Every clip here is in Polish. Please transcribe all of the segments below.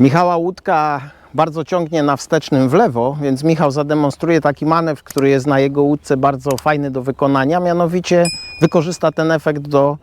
Michała łódka bardzo ciągnie na wstecznym w lewo, więc Michał zademonstruje taki manewr, który jest na jego łódce bardzo fajny do wykonania, mianowicie wykorzysta ten efekt do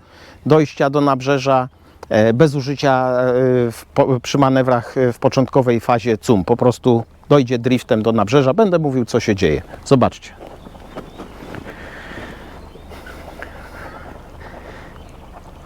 dojścia do nabrzeża e, bez użycia e, w, przy manewrach e, w początkowej fazie CUM. Po prostu dojdzie driftem do nabrzeża. Będę mówił, co się dzieje. Zobaczcie.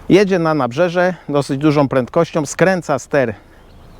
Jedzie na nabrzeże dosyć dużą prędkością, skręca ster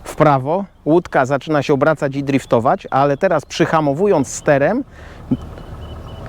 w prawo, łódka zaczyna się obracać i driftować, ale teraz przyhamowując sterem,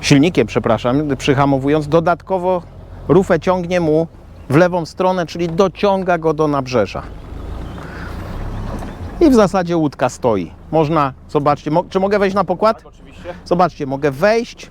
silnikiem, przepraszam, przyhamowując, dodatkowo rufę ciągnie mu w lewą stronę, czyli dociąga go do nabrzeża. I w zasadzie łódka stoi. Można, zobaczcie, mo, czy mogę wejść na pokład? Oczywiście. Zobaczcie, mogę wejść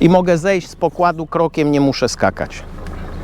i mogę zejść z pokładu krokiem, nie muszę skakać.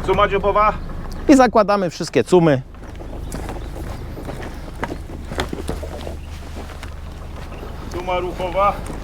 Cuma dziobowa. I zakładamy wszystkie cumy. Cuma ruchowa.